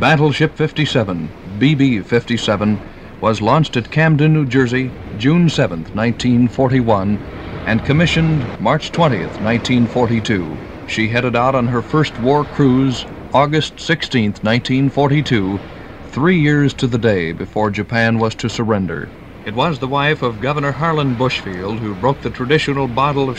Battleship 57, BB 57, was launched at Camden, New Jersey, June 7, 1941, and commissioned March 20, 1942. She headed out on her first war cruise August 16, 1942, three years to the day before Japan was to surrender. It was the wife of Governor Harlan Bushfield who broke the traditional bottle of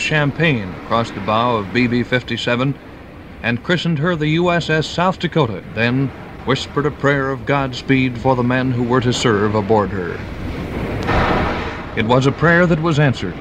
champagne across the bow of BB 57 and christened her the USS South Dakota, then whispered a prayer of Godspeed for the men who were to serve aboard her. It was a prayer that was answered,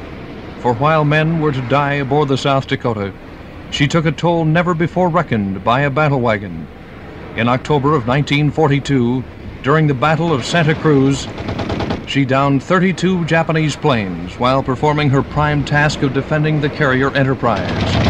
for while men were to die aboard the South Dakota, she took a toll never before reckoned by a battle wagon. In October of 1942, during the Battle of Santa Cruz, she downed 32 Japanese planes while performing her prime task of defending the carrier Enterprise.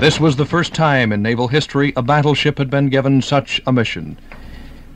This was the first time in naval history a battleship had been given such a mission,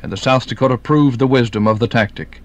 and the South Dakota proved the wisdom of the tactic.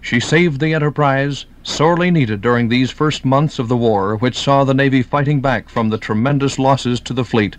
She saved the Enterprise, sorely needed during these first months of the war, which saw the Navy fighting back from the tremendous losses to the fleet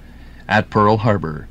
at Pearl Harbor.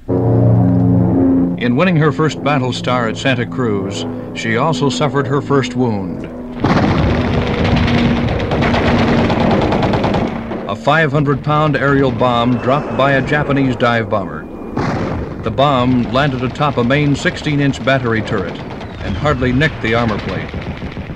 In winning her first battle star at Santa Cruz, she also suffered her first wound. A 500 pound aerial bomb dropped by a Japanese dive bomber. The bomb landed atop a main 16 inch battery turret and hardly nicked the armor plate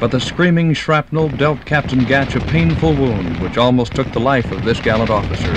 but the screaming shrapnel dealt Captain Gatch a painful wound which almost took the life of this gallant officer.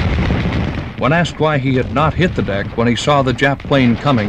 When asked why he had not hit the deck when he saw the Jap plane coming,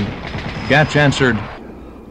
Gatch answered,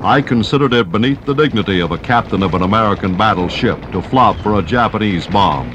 I considered it beneath the dignity of a captain of an American battleship to flop for a Japanese bomb.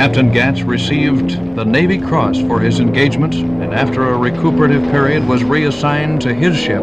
Captain Gatch received the Navy Cross for his engagement and after a recuperative period was reassigned to his ship,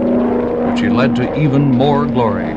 which he led to even more glory.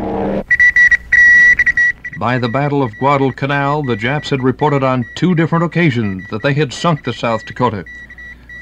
By the Battle of Guadalcanal, the Japs had reported on two different occasions that they had sunk the South Dakota.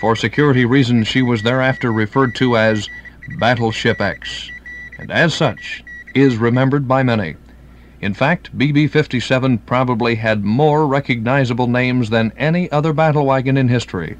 For security reasons, she was thereafter referred to as Battleship X, and as such is remembered by many. In fact, BB 57 probably had more recognizable names than any other battle wagon in history.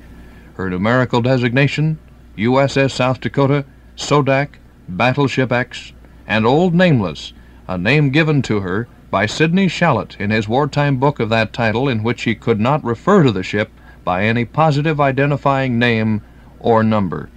Her numerical designation USS South Dakota, Sodak, Battleship X, and Old Nameless, a name given to her by Sidney Shalett in his wartime book of that title, in which he could not refer to the ship by any positive identifying name or number.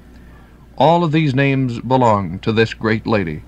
All of these names belong to this great lady.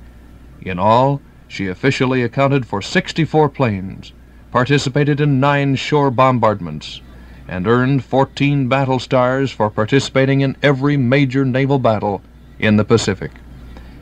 In all, she officially accounted for 64 planes, participated in nine shore bombardments, and earned 14 battle stars for participating in every major naval battle in the Pacific.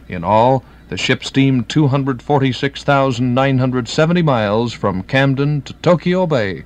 In all, the ship steamed 246,970 miles from Camden to Tokyo Bay,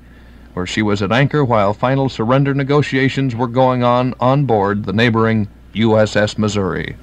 where she was at anchor while final surrender negotiations were going on on board the neighboring USS Missouri.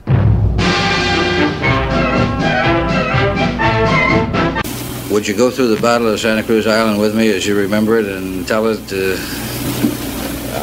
Would you go through the Battle of Santa Cruz Island with me as you remember it and tell it? Uh...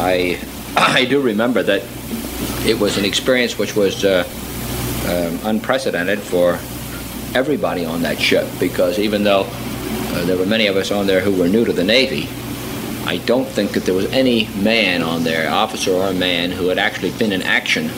I, I do remember that it was an experience which was uh, um, unprecedented for everybody on that ship because even though uh, there were many of us on there who were new to the Navy, I don't think that there was any man on there, officer or man, who had actually been in action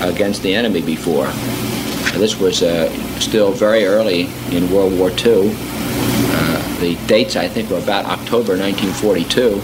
against the enemy before. This was uh, still very early in World War II. The dates, I think, were about October 1942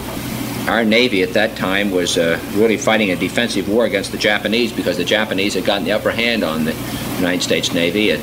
our Navy at that time was uh, really fighting a defensive war against the Japanese because the Japanese had gotten the upper hand on the United States Navy at,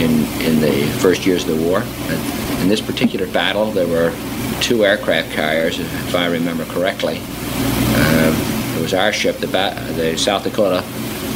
in, in the first years of the war. And in this particular battle, there were two aircraft carriers, if I remember correctly. Uh, it was our ship, the, the South Dakota,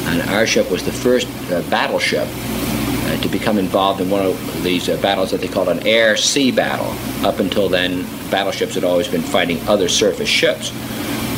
and our ship was the first uh, battleship to become involved in one of these uh, battles that they called an air-sea battle. Up until then, battleships had always been fighting other surface ships,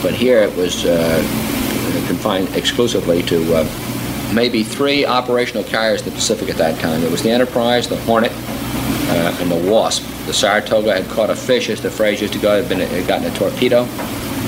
but here it was uh, confined exclusively to uh, maybe three operational carriers in the Pacific at that time. It was the Enterprise, the Hornet, uh, and the Wasp. The Saratoga had caught a fish, as the phrase used to go, had, been, had gotten a torpedo,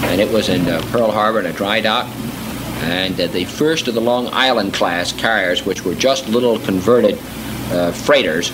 and it was in uh, Pearl Harbor in a dry dock and uh, the first of the Long Island class carriers, which were just little converted uh, freighters,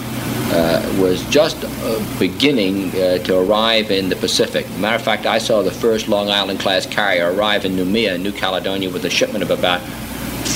uh, was just uh, beginning uh, to arrive in the Pacific. Matter of fact, I saw the first Long Island class carrier arrive in Noumea, New Caledonia, with a shipment of about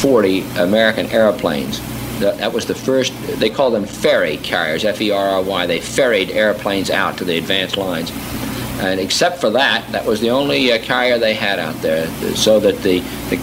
40 American airplanes. That was the first, they call them ferry carriers, F E R R Y. They ferried airplanes out to the advanced lines. And except for that, that was the only uh, carrier they had out there. So that the, the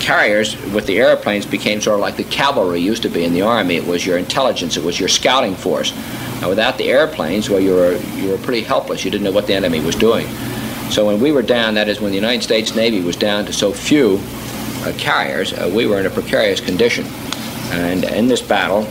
carriers with the airplanes became sort of like the cavalry used to be in the army. It was your intelligence, it was your scouting force. Now, without the airplanes, well, you were you were pretty helpless. You didn't know what the enemy was doing. So when we were down, that is when the United States Navy was down to so few uh, carriers, uh, we were in a precarious condition. And in this battle,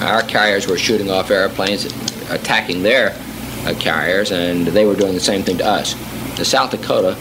our carriers were shooting off airplanes, attacking their uh, carriers, and they were doing the same thing to us. The South Dakota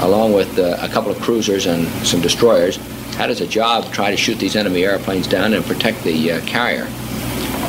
along with uh, a couple of cruisers and some destroyers, had as a job try to shoot these enemy airplanes down and protect the uh, carrier.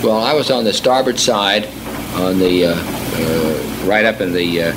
Well, I was on the starboard side, on the uh, uh right up in the uh,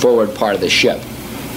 forward part of the ship,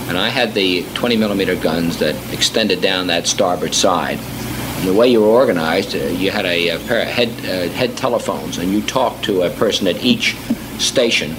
and I had the 20 millimeter guns that extended down that starboard side. And the way you were organized, you had a, a pair of head, head telephones, and you talked to a person at each station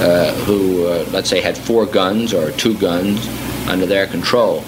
uh, who, uh, let's say, had four guns or two guns under their control.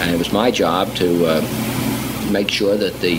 And it was my job to uh, make sure that the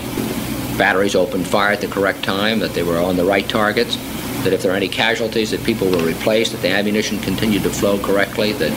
batteries opened fire at the correct time, that they were on the right targets, that if there were any casualties, that people were replaced, that the ammunition continued to flow correctly, that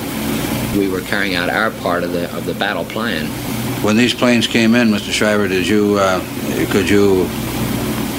we were carrying out our part of the of the battle plan. When these planes came in, Mr. Shriver, did you uh, could you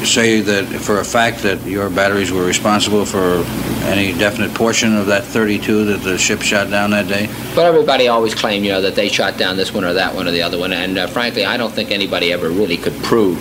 say that for a fact that your batteries were responsible for any definite portion of that 32 that the ship shot down that day? But everybody always claimed, you know, that they shot down this one or that one or the other one, and uh, frankly, I don't think anybody ever really could prove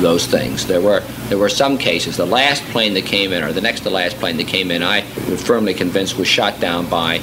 those things. There were there were some cases. The last plane that came in, or the next to last plane that came in, I was firmly convinced was shot down by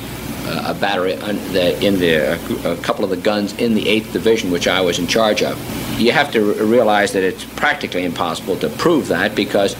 a battery in the a couple of the guns in the 8th Division, which I was in charge of. You have to realize that it's practically impossible to prove that because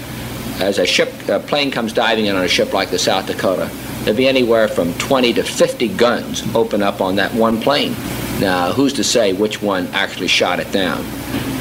as a ship, a plane comes diving in on a ship like the South Dakota, there'd be anywhere from 20 to 50 guns open up on that one plane. Now, who's to say which one actually shot it down?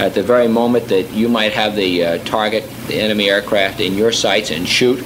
At the very moment that you might have the uh, target, the enemy aircraft, in your sights and shoot,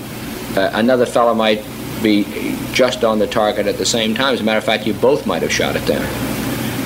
uh, another fellow might be just on the target at the same time. As a matter of fact, you both might have shot it down.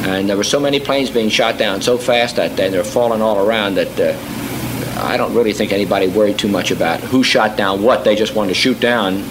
And there were so many planes being shot down so fast that day, and they're falling all around that uh, I don't really think anybody worried too much about who shot down what. They just wanted to shoot down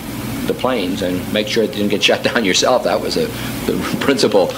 the planes and make sure it didn't get shot down yourself. That was a, the principal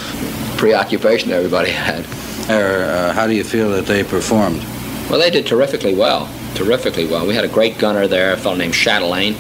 preoccupation everybody had. Uh, how do you feel that they performed? Well, they did terrifically well. Terrifically well. We had a great gunner there, a fellow named Chatelain,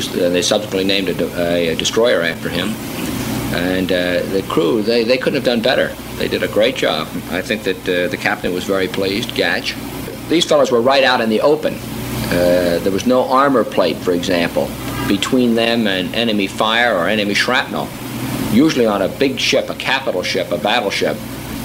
who uh, they subsequently named a, a, destroyer after him. And uh, the crew, they, they couldn't have done better. They did a great job. I think that uh, the captain was very pleased, Gatch. These fellows were right out in the open. Uh, there was no armor plate, for example, between them and enemy fire or enemy shrapnel. Usually on a big ship, a capital ship, a battleship,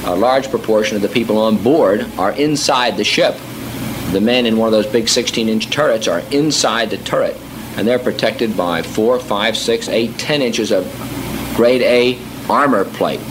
a large proportion of the people on board are inside the ship. The men in one of those big 16 inch turrets are inside the turret, and they're protected by four, five, six, eight, ten inches of grade A armor plate.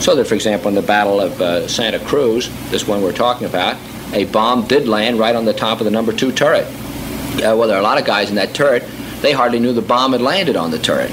So that, for example, in the Battle of uh, Santa Cruz, this one we're talking about, a bomb did land right on the top of the number two turret. Uh, well, there are a lot of guys in that turret. They hardly knew the bomb had landed on the turret.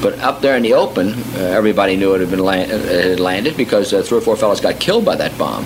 But up there in the open, uh, everybody knew it had been land- uh, had landed because uh, three or four fellows got killed by that bomb.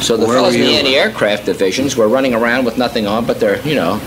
So the Where fellows in the anti-aircraft divisions were running around with nothing on but their, you know,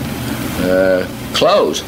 clothes.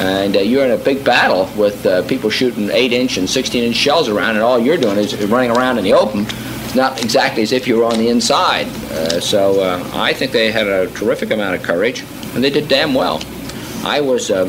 And uh, you're in a big battle with uh, people shooting 8-inch and 16-inch shells around, and all you're doing is running around in the open It's not exactly as if you were on the inside. Uh, so uh, I think they had a terrific amount of courage, and they did damn well. I was uh,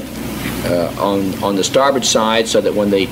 uh, on on the starboard side, so that when the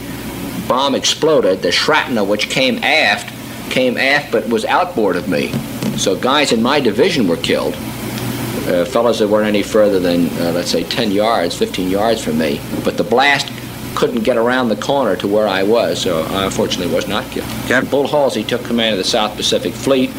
bomb exploded, the shrapnel which came aft came aft, but was outboard of me. So guys in my division were killed. Uh, fellows that weren't any further than, uh, let's say, 10 yards, 15 yards from me. But the blast couldn't get around the corner to where I was, so I unfortunately was not killed. Captain Bull Halsey took command of the South Pacific Fleet.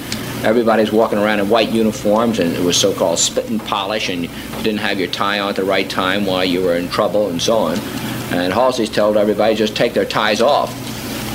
Everybody's walking around in white uniforms, and it was so-called spit and polish, and you didn't have your tie on at the right time while you were in trouble, and so on. And Halsey's told everybody just take their ties off.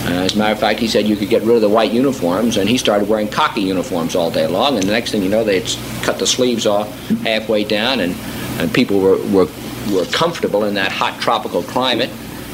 Uh, as a matter of fact, he said you could get rid of the white uniforms, and he started wearing khaki uniforms all day long. And the next thing you know, they'd cut the sleeves off halfway down, and, and people were, were, were comfortable in that hot tropical climate.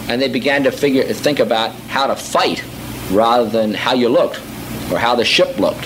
And they began to figure, think about how to fight rather than how you looked or how the ship looked.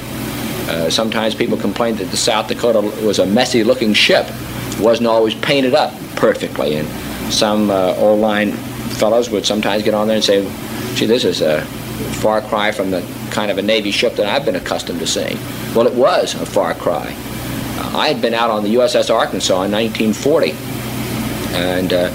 Uh, sometimes people complained that the South Dakota was a messy looking ship, wasn't always painted up perfectly. And some uh, old line fellows would sometimes get on there and say, gee, this is a far cry from the kind of a Navy ship that I've been accustomed to seeing. Well, it was a far cry. Uh, I had been out on the USS Arkansas in 1940, and uh,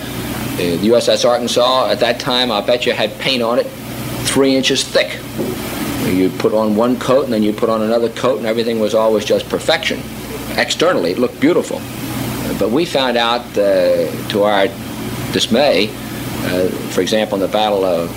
the USS Arkansas at that time, I bet you had paint on it three inches thick. You'd put on one coat and then you'd put on another coat, and everything was always just perfection. Externally, it looked beautiful. But we found out, uh, to our dismay, uh, for example, in the Battle of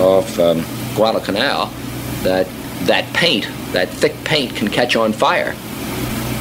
off um, Guadalcanal that that paint, that thick paint, can catch on fire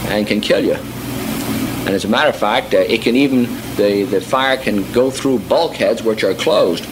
and can kill you. And as a matter of fact, uh, it can even the the fire can go through bulkheads which are closed,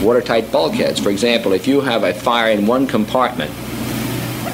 watertight bulkheads. For example, if you have a fire in one compartment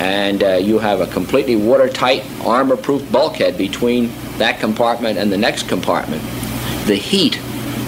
and uh, you have a completely watertight, armor-proof bulkhead between that compartment and the next compartment, the heat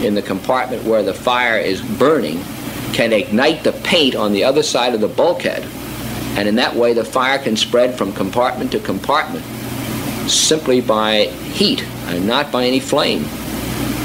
in the compartment where the fire is burning can ignite the paint on the other side of the bulkhead. And in that way, the fire can spread from compartment to compartment simply by heat and not by any flame.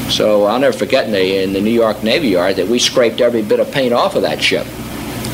So I'll never forget in the, in the New York Navy Yard that we scraped every bit of paint off of that ship.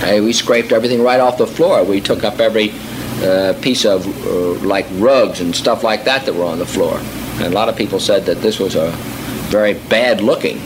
Uh, we scraped everything right off the floor. We took up every uh, piece of uh, like rugs and stuff like that that were on the floor. And a lot of people said that this was a very bad looking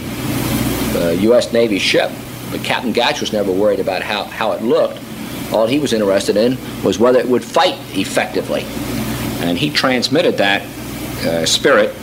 U.S. Uh, Navy ship. But Captain Gatch was never worried about how, how it looked. All he was interested in was whether it would fight effectively. And he transmitted that uh, spirit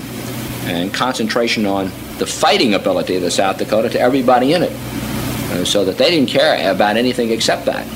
and concentration on the fighting ability of the South Dakota to everybody in it, uh, so that they didn't care about anything except that.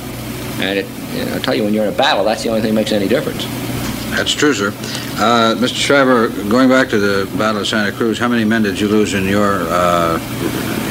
And it, you know, I tell you, when you're in a battle, that's the only thing that makes any difference. That's true, sir. Uh, Mr. Shriver, going back to the Battle of Santa Cruz, how many men did you lose in your uh,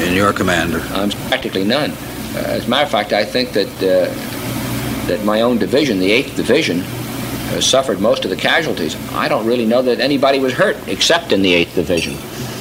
in your command? Um, practically none. Uh, as a matter of fact, I think that uh, that my own division, the 8th Division, uh, suffered most of the casualties. I don't really know that anybody was hurt except in the 8th Division.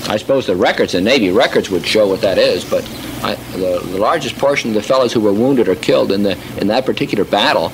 I suppose the records, the Navy records, would show what that is, but I, the, the, largest portion of the fellows who were wounded or killed in the in that particular battle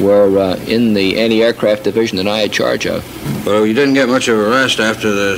were uh, in the anti-aircraft division that I had charge of. Well, you didn't get much of a rest after the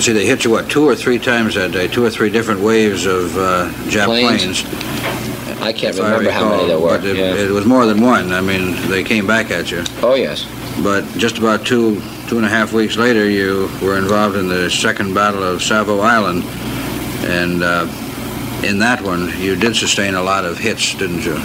see, they hit you, what, two or three times that day, two or three different waves of uh, Jap planes. planes. I can't remember I recall, how many there were. It, yeah. it, was more than one. I mean, they came back at you. Oh, yes. But just about two, two and a half weeks later, you were involved in the second battle of Savo Island. And uh, in that one, you did sustain a lot of hits, didn't you?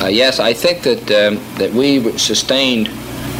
Uh, yes, I think that, um, that we sustained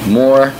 more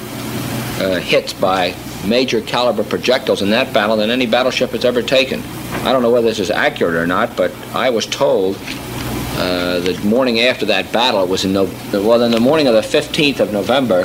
uh, hits by major caliber projectiles in that battle than any battleship has ever taken. I don't know whether this is accurate or not, but I was told uh, the morning after that battle, it was in no, well, in the morning of the 15th of November,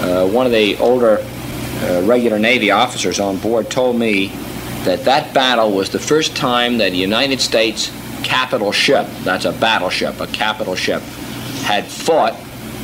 uh, one of the older uh, regular Navy officers on board told me that that battle was the first time that a United States capital ship, that's a battleship, a capital ship, had fought,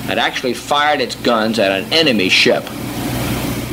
had actually fired its guns at an enemy ship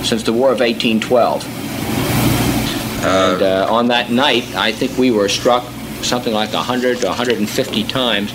since the War of 1812. Uh, and uh, on that night, I think we were struck something like 100 to 150 times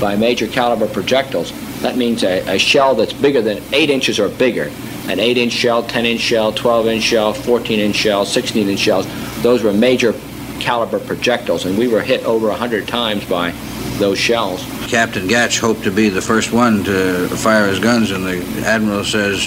by major caliber projectiles. That means a, a shell that's bigger than 8 inches or bigger. An 8 inch shell, 10 inch shell, 12 inch shell, 14 inch shell, 16 inch shells. Those were major caliber projectiles, and we were hit over 100 times by those shells. Captain Gatch hoped to be the first one to fire his guns, and the admiral says,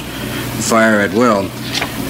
fire at will.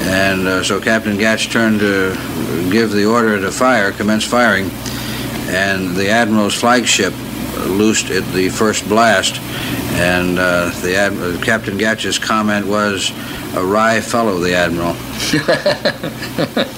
And uh, so Captain Gatch turned to give the order to fire, commence firing, and the admiral's flagship loosed at the first blast. And uh, the Ad- Captain Gatch's comment was, "A wry fellow, the admiral."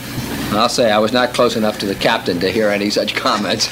I'll say I was not close enough to the captain to hear any such comments,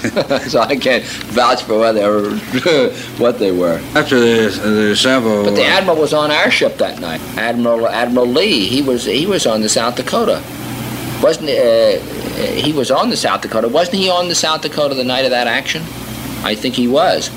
so I can't vouch for whether what they were. After the, the Savo, but the admiral was on our ship that night. Admiral Admiral Lee, he was he was on the South Dakota, wasn't uh, he? Was on the South Dakota, wasn't he on the South Dakota the night of that action? I think he was.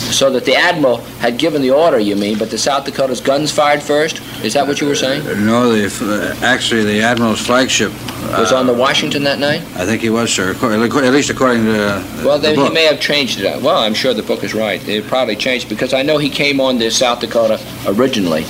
So that the admiral had given the order, you mean, but the South Dakota's guns fired first? Is that what you were saying? No, the, uh, actually, the admiral's flagship Was uh, on the Washington that night? I think he was, sir. At least according to uh, Well, the then he may have changed it. Well, I'm sure the book is right. It probably changed because I know he came on the South Dakota originally.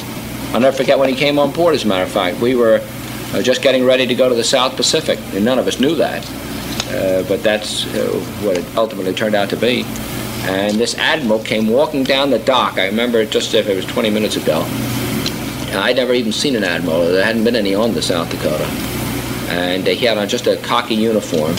I'll never forget when he came on board, as a matter of fact. We were uh, just getting ready to go to the South Pacific, and none of us knew that. Uh, but that's uh, what it ultimately turned out to be. And this admiral came walking down the dock. I remember just if it was 20 minutes ago. I'd never even seen an admiral. There hadn't been any on the South Dakota. And uh, he had on just a khaki uniform.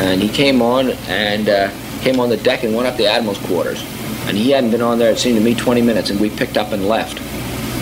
And he came on and uh, came on the deck and went up the admiral's quarters. And he hadn't been on there, it seemed to me, 20 minutes, and we picked up and left.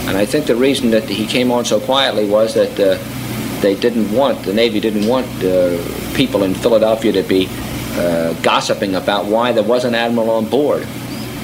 And I think the reason that he came on so quietly was that uh, they didn't want, the Navy didn't want uh, people in Philadelphia to be uh, gossiping about why there was an admiral on board.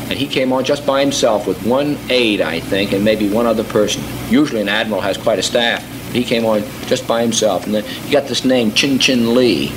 And he came on just by himself with one aide, I think, and maybe one other person. Usually an admiral has quite a staff. He came on just by himself. And then he got this name, Chin Chin Lee.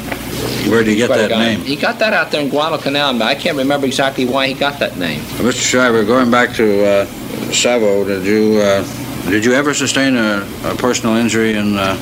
Where did he get that name? He got that out there in Guadalcanal. but I can't remember exactly why he got that name. Mr. Shriver, going back to uh, Savo, did you uh, did you ever sustain a, a personal injury in uh,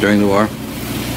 during the war,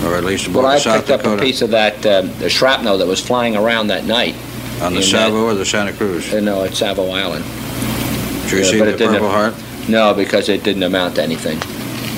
or at least Well, I South picked up a piece of that uh, the shrapnel that was flying around that night. on the in Savo or the Santa Cruz? Uh, no, at Savo Island. Did you yeah, receive but the it didn't- Purple Heart? No, because it didn't amount to anything.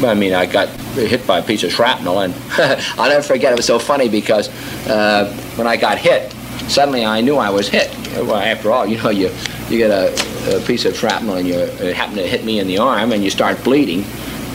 I mean, I got hit by a piece of shrapnel, and I'll never forget. It was so funny because uh, when I got hit, suddenly I knew I was hit. Well, after all, you know, you you get a, a piece of shrapnel, and you it happened to hit me in the arm, and you start bleeding.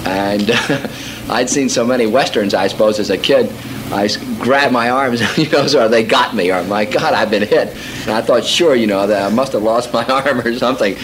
And I'd seen so many westerns, I suppose, as a kid. I grabbed my arms, you know, so they got me, or my God, I've been hit. And I thought, sure, you know, that I must have lost my arm or something.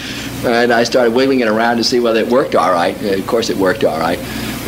And I started wiggling it around to see whether it worked all right. Of course, it worked all right.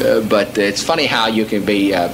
Uh, but it's funny how you can be uh,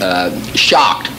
uh, shocked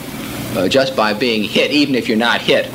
uh, just by being hit, even if you're not hit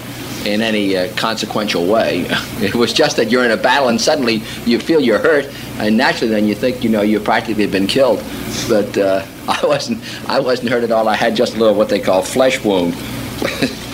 in any uh, consequential way. It was just that you're in a battle and suddenly you feel you're hurt, and naturally then you think you know you've practically been killed. But uh, I wasn't. I wasn't hurt at all. I had just a little what they call flesh wound.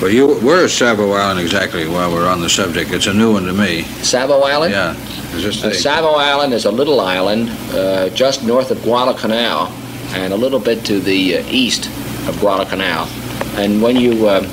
Well, you where is Savo Island exactly? While we're on the subject, it's a new one to me. Savo Island. Yeah, is Uh, Savo Island is a little island uh, just north of Guadalcanal and a little bit to the uh, east of Guadalcanal. And when you, uh,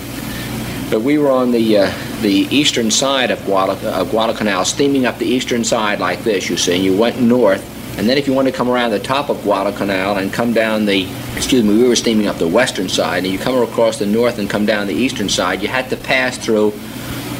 but we were on the uh, the eastern side of, Guadal- of Guadalcanal, steaming up the eastern side like this, you see, and you went north. And then if you wanted to come around the top of Guadalcanal and come down the, excuse me, we were steaming up the western side, and you come across the north and come down the eastern side, you had to pass through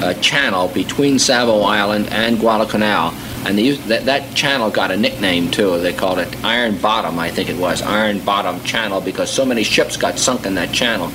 a channel between Savo Island and Guadalcanal. And used, that, that channel got a nickname too. They called it Iron Bottom, I think it was, Iron Bottom Channel, because so many ships got sunk in that channel.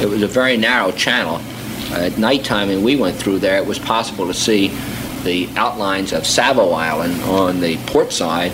It was a very narrow channel. Uh, at nighttime, when we went through there, it was possible to see the outlines of Savo Island on the port side,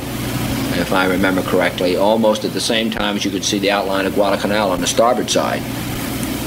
if I remember correctly, almost at the same time as you could see the outline of Guadalcanal on the starboard side.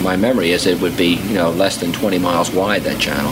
My memory is it would be, you know, less than 20 miles wide, that channel.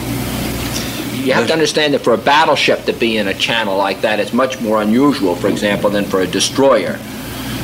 You have to understand that for a battleship to be in a channel like that, it's much more unusual, for example, than for a destroyer.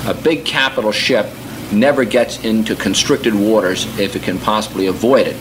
A big capital ship never gets into constricted waters if it can possibly avoid it,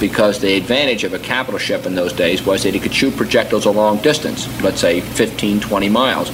because the advantage of a capital ship in those days was that it could shoot projectiles a long distance, let's say 15, 20 miles.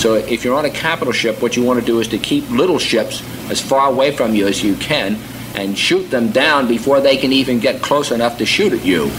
So if you're on a capital ship, what you want to do is to keep little ships as far away from you as you can and shoot them down before they can even get close enough to shoot at you.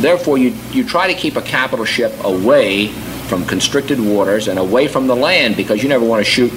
Therefore, you, you try to keep a capital ship away from constricted waters and away from the land because you never want to shoot,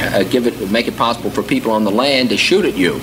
uh, give it, make it possible for people on the land to shoot at you.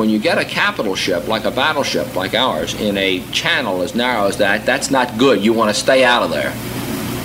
When you get a capital ship, like a battleship like ours, in a channel as narrow as that, that's not good. You want to stay out of there.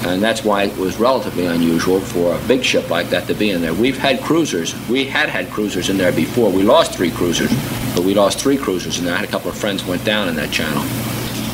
And that's why it was relatively unusual for a big ship like that to be in there. We've had cruisers. We had had cruisers in there before. We lost three cruisers, but we lost three cruisers and. I had a couple of friends went down in that channel.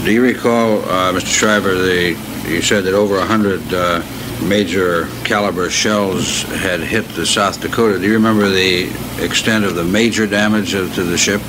do you recall, uh, Mr. Shriver, the you said that over a hundred uh, major caliber shells had hit the South Dakota. Do you remember the extent of the major damage to the ship?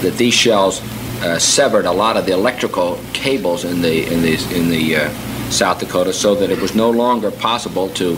that these shells uh, severed a lot of the electrical cables in the in the in the uh, South Dakota, so that it was no longer possible to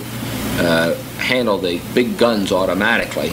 uh, handle the big guns automatically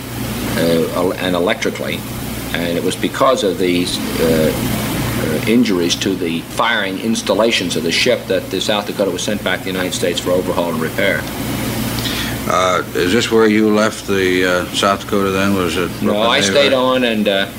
uh, and electrically. And it was because of these uh, injuries to the firing installations of the ship that the South Dakota was sent back to the United States for overhaul and repair. Uh, is this where you left the uh, South Dakota then? Was it? No, Brooklyn I Navy? stayed on, and uh,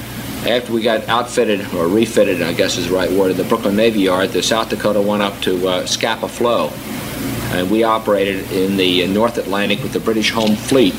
after we got outfitted or refitted, I guess is the right word, at the Brooklyn Navy Yard, the South Dakota went up to uh, Scapa Flow, and we operated in the North Atlantic with the British Home Fleet.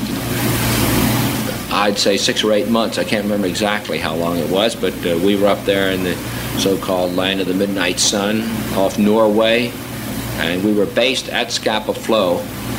I'd say six or eight months. I can't remember exactly how long it was, but uh, we were up there in the so-called land of the midnight sun off Norway, and we were based at Scapa Flow,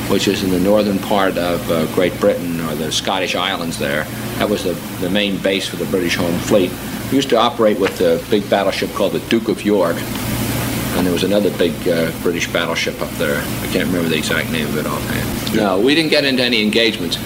which is in the northern part of uh, Great Britain or the Scottish Islands there. That was the, the main base for the British Home Fleet. We used to operate with a big battleship called the Duke of York, and there was another big uh, British battleship up there. I can't remember the exact name of it offhand. No, we didn't get into any engagements.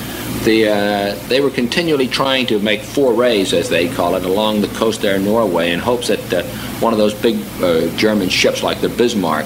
The, uh, they were continually trying to make forays, as they call it, along the coast there in Norway in hopes that uh, one of those big uh, German ships like the Bismarck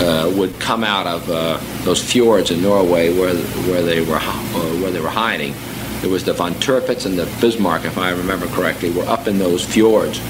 uh, would come out of uh, those fjords in Norway where, where, they were, uh, where they were hiding. It was the von Tirpitz and the Bismarck, if I remember correctly, were up in those fjords.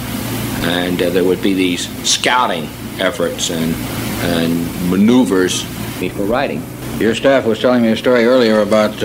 And there would be these scouting efforts and, and maneuvers for writing. Your staff was telling me a story earlier about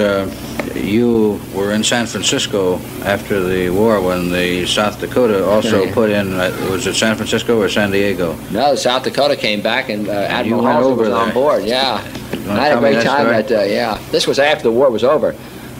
you were in San Francisco after the war when the South Dakota also Yeah. put in, uh, was it San Francisco or San Diego? No, the South Dakota came back and uh, Admiral Halsey was on board. Yeah, I had a great time. story? At uh, yeah, this was after the war was over,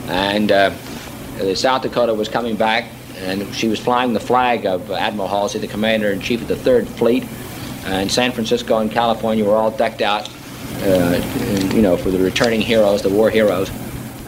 and uh, the South Dakota was coming back, and she was flying the flag of Admiral Halsey, the commander in chief of the Third Fleet, and San Francisco and California were all decked out, uh, and, you know, for the returning heroes, the war heroes.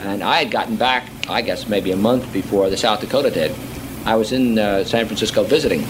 And I had gotten back, I guess, maybe a month before the South Dakota did. I was in uh, San Francisco visiting,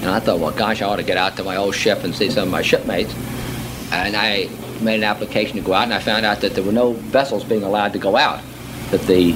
and I thought, well, gosh, I ought to get out to my old ship and see some of my shipmates. And I made an application to go out, and I found out that there were no vessels being allowed to go out. That the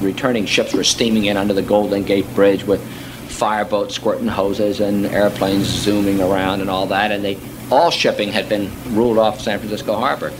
returning ships were steaming in under the Golden Gate Bridge with fireboats squirting hoses and airplanes zooming around and all that. And they, all shipping had been ruled off San Francisco Harbor.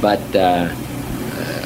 But uh,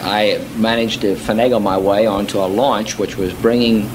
I managed to finagle my way onto a launch which was bringing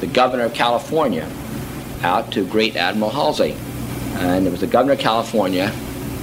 the governor of California out to greet Admiral Halsey. And it was the governor of California,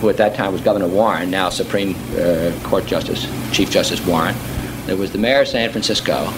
who at that time was Governor Warren, now Supreme uh, Court Justice, Chief Justice Warren. There was the mayor of San Francisco,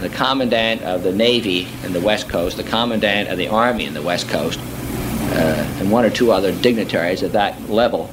the commandant of the Navy in the West Coast, the commandant of the Army in the West Coast, uh, and one or two other dignitaries at that level.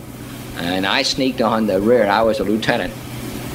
And I sneaked on the rear. I was a lieutenant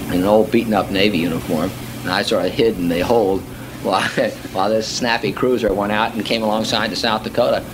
in an old beaten up Navy uniform, and I sort of hid in the hold while, while this snappy cruiser went out and came alongside the South Dakota.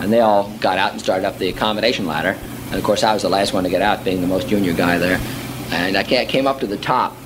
And they all got out and started up the accommodation ladder. And of course, I was the last one to get out, being the most junior guy there. And I came up to the top,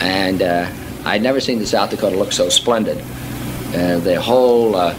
and uh, I'd never seen the South Dakota look so splendid. Uh, the whole uh,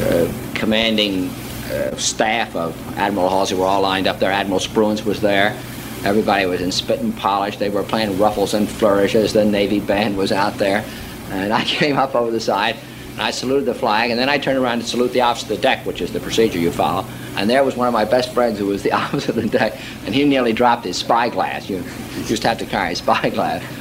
uh, commanding uh, staff of Admiral Halsey were all lined up there. Admiral Spruance was there. Everybody was in spit and polish. They were playing ruffles and flourishes. The Navy band was out there. And I came up over the side, and I saluted the flag, and then I turned around to salute the officer of the deck, which is the procedure you follow. And there was one of my best friends who was the officer of the deck, and he nearly dropped his spyglass. You just have to carry a spyglass.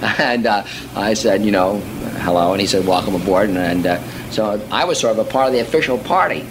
And uh, I said, you know, hello, and he said, welcome aboard. And, and uh, so I was sort of a part of the official party.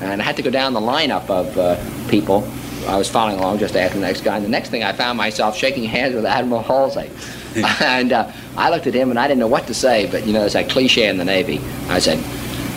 And I had to go down the lineup of uh, people. I was following along just after the next guy. And the next thing I found myself shaking hands with Admiral Halsey. and uh, I looked at him and I didn't know what to say, but you know, there's that cliche in the Navy. I said,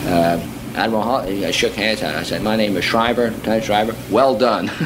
uh, Admiral Halsey, I shook hands. and I said, my name is Shriver, Lieutenant Shriver. Well done.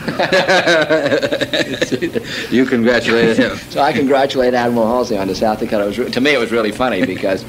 You congratulated him. So I congratulate Admiral Halsey on the South Dakota. It was to me, it was really funny because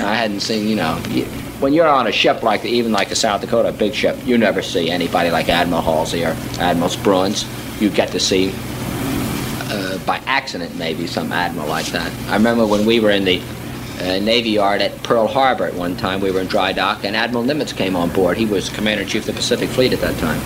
I hadn't seen, you know, when you're on a ship like the, even like the South Dakota, a big ship, you never see anybody like Admiral Halsey or Admiral Spruance. You get to see, uh, by accident maybe, some admiral like that. I remember when we were in the uh, Navy Yard at Pearl Harbor at one time, we were in dry dock, and Admiral Nimitz came on board. He was Commander-in-Chief of the Pacific Fleet at that time.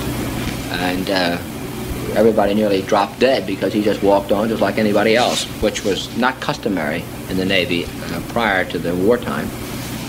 And uh, everybody nearly dropped dead because he just walked on just like anybody else, which was not customary in the Navy uh, prior to the wartime.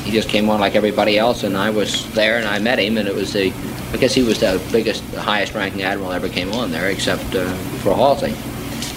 He just came on like everybody else, and I was there and I met him, and it was the, I guess he was the biggest, the highest ranking admiral ever came on there, except uh, for Halsey.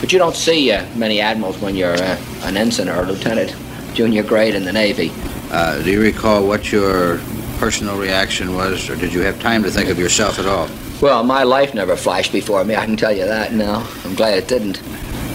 But you don't see uh, many admirals when you're uh, an ensign or a lieutenant, junior grade in the Navy. Uh, do you recall what your personal reaction was, or did you have time to think of yourself at all? Well, my life never flashed before me. I can tell you that. now. I'm glad it didn't.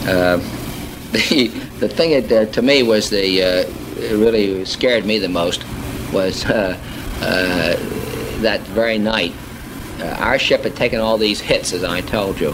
Uh, the the thing uh, to me was the uh, really scared me the most was uh, uh, that very night. Uh, our ship had taken all these hits, as I told you,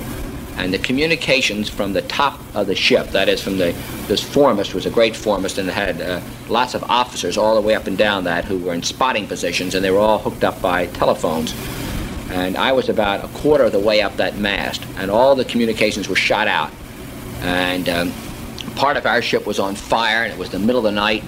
and the communications from the top of the ship, that is from the this foremast was a great foremast and had uh, lots of officers all the way up and down that who were in spotting positions, and they were all hooked up by telephones. And I was about a quarter of the way up that mast, and all the communications were shot out. And um, part of our ship was on fire, and it was the middle of the night.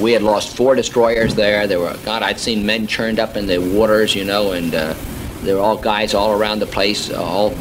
We had lost four destroyers there. There were, God, I'd seen men churned up in the waters, you know, and uh, there were all guys all around the place, all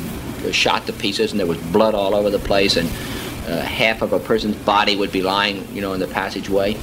shot to pieces, and there was blood all over the place, and uh, half of a person's body would be lying, you know, in the passageway.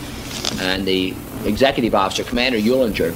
And the executive officer, Commander Eulinger,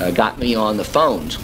uh, got me on the phones,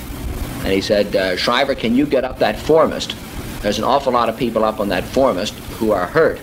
and he said, uh, Shriver, can you get up that foremast? There's an awful lot of people up on that foremast who are hurt.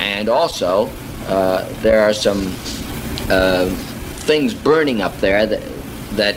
And also, uh, there are some uh, things burning up there that, that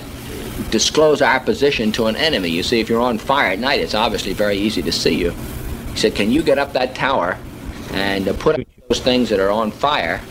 disclose our position to an enemy. You see, if you're on fire at night, it's obviously very easy to see you. He said, Can you get up that tower and uh, put out those things that are on fire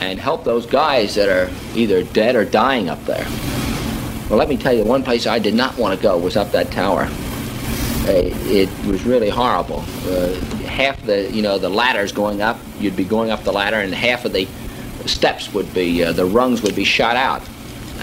and help those guys that are either dead or dying up there? Well, let me tell you, one place I did not want to go was up that tower. Uh, it was really horrible. Uh, half the, you know, the ladders going up, you'd be going up the ladder, and half of the steps would be, uh, the rungs would be shot out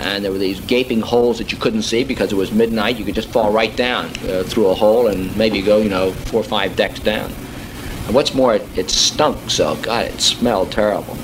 and there were these gaping holes that you couldn't see because it was midnight. You could just fall right down through a hole and maybe go, you know, four or five decks down. And what's more, it, it stunk so. God, it smelled terrible.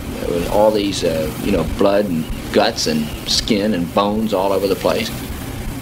All these, uh, you know, blood and guts and skin and bones all over the place.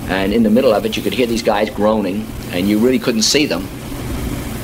And in the middle of it, you could hear these guys groaning, and you really couldn't see them.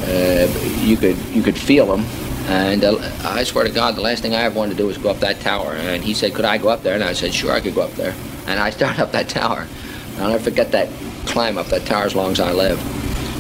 Uh, you could you could feel them, and uh, I swear to God, the last thing I ever wanted to do was go up that tower. And he said, could I go up there? And I said, sure, I could go up there. And I started up that tower. And I'll never forget that climb up that tower as long as I live.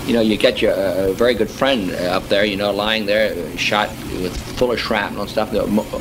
You know, you get your uh, very good friend up there, you know, lying there, shot with full of shrapnel and stuff.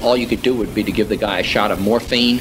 All you could do would be to give the guy a shot of morphine,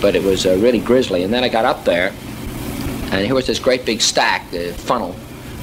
but it was uh, really grisly. And then I got up there, and here was this great big stack, the funnel,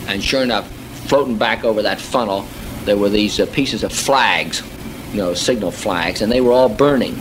and sure enough, floating back over that funnel there were these uh, pieces of flags, you know, signal flags, and they were all burning.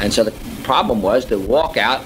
And so the problem was to walk out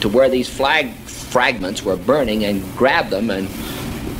to where these flag fragments were burning and grab them and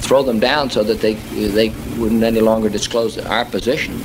throw them down so that they they wouldn't any longer disclose our position.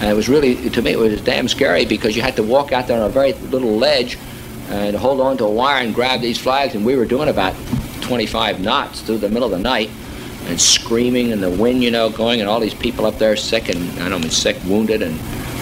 And it was really, to me, it was damn scary because you had to walk out there on a very little ledge and hold on to a wire and grab these flags. And we were doing about 25 knots through the middle of the night and screaming and the wind, you know, going and all these people up there sick and I don't mean sick, wounded and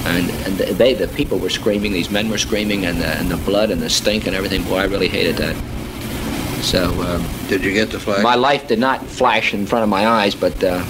and and they the people were screaming, these men were screaming and the, and the blood and the stink and everything. Boy, I really hated that. So um, did you get the flag? My life did not flash in front of my eyes, but uh,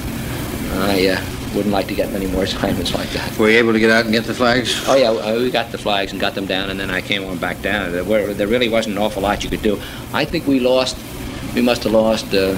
I uh, wouldn't like to get many more assignments like that. Were you able to get out and get the flags? Oh yeah, uh, we got the flags and got them down, and then I came on back down. There, were, there really wasn't an awful lot you could do. I think we lost. We must have lost. Uh,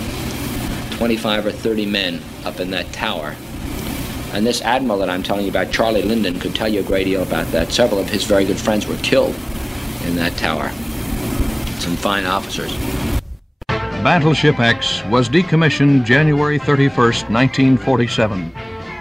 25 or 30 men up in that tower. And this admiral that I'm telling you about, Charlie Linden, could tell you a great deal about that. Several of his very good friends were killed in that tower. Some fine officers. Battleship X was decommissioned January 31st, 1947,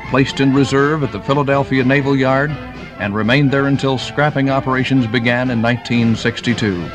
placed in reserve at the Philadelphia Naval Yard, and remained there until scrapping operations began in 1962.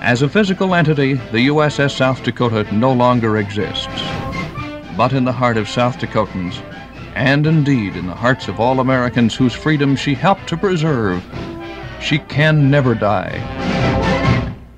As a physical entity, the USS South Dakota no longer exists. But in the heart of South Dakotans, and indeed in the hearts of all Americans whose freedom she helped to preserve, she can never die.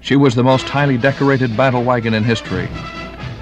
She was the most highly decorated battle wagon in history,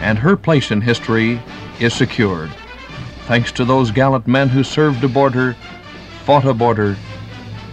and her place in history is secured, thanks to those gallant men who served aboard her, fought aboard her,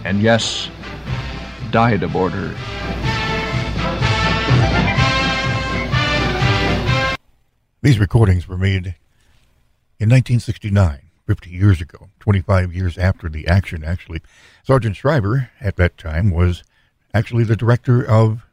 and yes, died aboard her. These recordings were made in 1969, 50 years ago, 25 years after the action, actually. Sargent Shriver, at that time, was actually the director of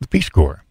the Peace Corps.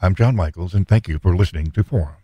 I'm John Michaels, and thank you for listening to Forum.